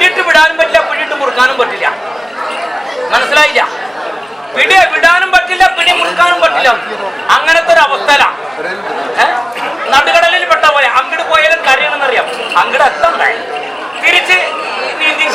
പിടിയിട്ട് വിടാനും പറ്റില്ല പിടിയിട്ട് മുറുക്കാനും പറ്റില്ല. മനസ്സിലായില്ല? പിടി വിടാനും പറ്റില്ല പിടി മുറുക്കാനും പറ്റില്ല. അങ്ങനത്തെ ഒരു അവസ്ഥല? നടുകടലിൽ പെട്ട പോലെ അങ്ങോട്ട് പോയാലും കരയണമെന്നറിയാം അങ്ങോട്ട് എത്തണ്ട തിരിച്ച് നീന്തി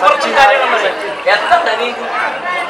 കുറച്ച് എത്തണ്ടേ നീ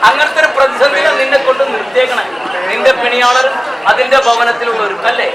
അങ്ങനത്തെ ഒരു പ്രതിസന്ധികൾ നിന്നെ കൊണ്ട് നിർത്തിയേക്കണേ. നിന്റെ പിണിയാളരും അതിന്റെ ഭവനത്തിലുള്ളവരും അല്ലേ?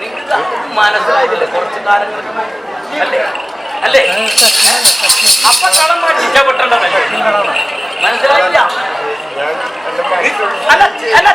നിങ്ങൾക്ക് മനസ്സിലായില്ലേ കുറച്ച് കാലങ്ങൾക്ക്? അല്ലേ? അല്ലേ? അപ്പൊ കടം ശിക്ഷപ്പെട്ടണ്ടല്ലേ മനസ്സിലായില്ല? അല്ല അല്ല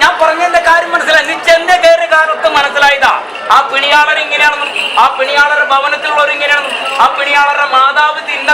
ഞാൻ പറഞ്ഞതിന്റെ കാര്യം മനസ്സിലായി. നീ ചെന്ന കയറിയ കാലത്ത് മനസ്സിലായതാ. ആ പിണിയാളർ ഇങ്ങനെയാണെന്നും ആ പിണിയാളരുടെ ഭവനത്തിലുള്ളവർ ഇങ്ങനെയാണെന്നും ആ പിണിയാളരുടെ മാതാവ് തിന്ന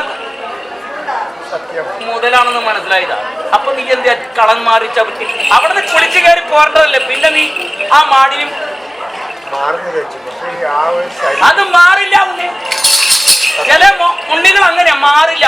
മുതലാണെന്ന് മനസ്സിലായതാ. അപ്പൊ നീ എന്ത് കളം മാറി ചവിട്ടി? അവിടെ നിന്ന് കുളിച്ചു കയറി പോരേണ്ടതല്ലേ? പിന്നെ നീ ആ ശരീരം അത് മാറില്ല ഉണ്ണി. ചില ഉണ്ണികൾ അങ്ങനെ മാറില്ല.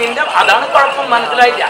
നിന്റെ അതാണ് കുഴപ്പം മനസ്സിലായില്ല.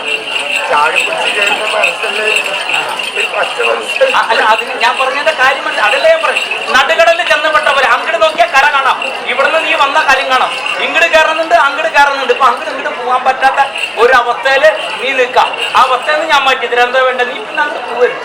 അല്ല അതിന് ഞാൻ പറഞ്ഞതിന്റെ കാര്യം അതല്ല ഞാൻ പറഞ്ഞു നടുകടലിൽ ചെന്നപ്പെട്ടവരെ അങ്ങോട്ട് നോക്കിയാൽ കര കാണാം. ഇവിടുന്ന് നീ വന്ന കാര്യം കാണാം. ഇങ്ങോട്ട് കയറുന്നുണ്ട് അങ്ങോട്ട് കയറുന്നുണ്ട്. ഇപ്പൊ അങ്ങോട്ട് ഇങ്ങോട്ട് പോകാൻ പറ്റാത്ത ഒരു അവസ്ഥയിൽ നീ നിൽക്കാം. ആ അവസ്ഥയിൽ നിന്ന് ഞാൻ മാറ്റി. തരാം എന്താ വേണ്ട? നീ പിന്നെ അങ്ങോട്ട് പോവരുത്.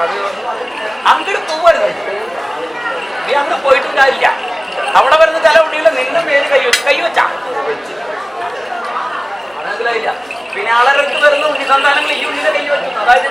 അങ്ങട് അങ്ങോട്ട് പോവരുത്. നീ അങ്ങോട്ട് പോയിട്ടും കാര്യമില്ല. അവിടെ വരുന്ന ചില ഉണ്ണിയില്ല നിന്റെ പേര് കൈ വെച്ച് കൈ വെച്ചാ? മനസ്സിലായില്ല. പിന്നെ ആളരക്ക് വരുന്ന ഉണ്ണി സന്താനങ്ങൾ ഈ ഉണ്ണിനെ കൈ വെച്ചു അതായത്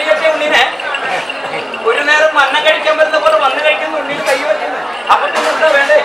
കെട്ടിയ ഉണ്ണിനെ ഒരു നേരം മണ്ണ കഴിക്കാൻ വരുന്ന പോലെ വന്ന് കഴിക്കുന്ന ഉണ്ണിയിൽ കൈ വെക്കുന്നു. അപ്പൊ പിന്നെ എന്താ വേണ്ടേ?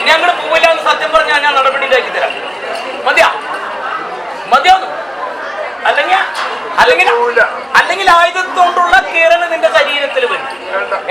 ഇനി അങ്ങോട്ട് പോവില്ല എന്ന് സത്യം പറഞ്ഞാൽ ഞാൻ നടപടിയിലാക്കി തരാം. മതിയാ? മതിയാവുന്നു അല്ലെങ്കിൽ അല്ലെങ്കിൽ അല്ലെങ്കിൽ ആയുധത്തോണ്ടുള്ള കീറൽ നിന്റെ ശരീരത്തിൽ വരും.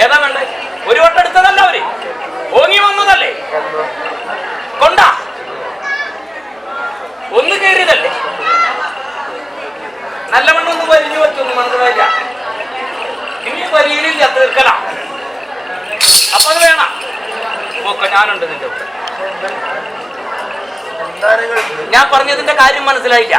ഏതാ വേണ്ടേ ഒരു വട്ടം എടുത്തതല്ല അവർ ഓങ്ങി വന്നതല്ലേ വന്നു കൊണ്ട ഒന്ന് കയറിയതല്ലേ? നല്ല മണ്ണൊന്ന് വലിഞ്ഞു വെച്ചൊന്നും മനസ്സിലായില്ല ഇനി വലിയിലില്ല തീർക്കല അപ്പൊ അത് വേണം. ഓക്കെ ഞാനുണ്ട് നിന്റെ കൂടെ. ഞാൻ പറഞ്ഞതിന്റെ കാര്യം മനസ്സിലായില്ല.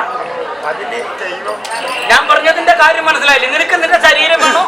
ഞാൻ പറഞ്ഞതിന്റെ കാര്യം മനസ്സിലായില്ല. നിനക്ക് നിന്റെ ശരീരം വേണോ?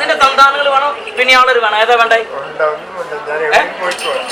നിന്റെ സന്താനങ്ങൾ വേണോ? പിന്നെ ആളൊരു വേണോ? ഏതാ വേണ്ടേ?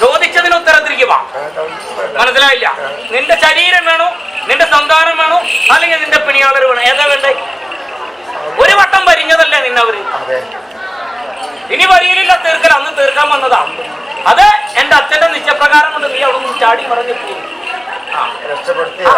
ചോദിച്ചതിന് ഉത്തരത്തിരിക്കുക വേണ്ട, മനസ്സിലായില്ല. നിന്റെ ശരീരം വേണോ? നിന്റെ സന്താനം വേണോ? അല്ലെങ്കിൽ നിന്റെ പിണിയാളർ വേണോ? ഏതാ വേണ്ടേ? ഒരു വട്ടം വരിഞ്ഞതല്ലേ നിന്നവര്. ഇനി വരിയിലില്ല തീർക്കൽ അന്ന് തീർക്കാൻ വന്നതാ. അത് എന്റെ അച്ഛന്റെ നിശ്ചയപ്രകാരം കൊണ്ട് നീ അവിടെ നിന്ന് ചാടി പറഞ്ഞു പോകും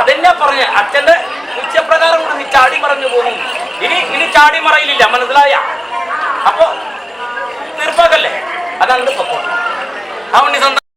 അതെന്നെ പറഞ്ഞ. അച്ഛന്റെ നിശ്ചയപ്രകാരം കൊണ്ട് നീ ചാടി പറഞ്ഞു പോകും ഇനി ഇനി ചാടി മറയിലില്ല. മനസ്സിലായ? അപ്പൊ തീർപ്പാക്കല്ലേ? അതാണ് പൊക്കോ. അവൻ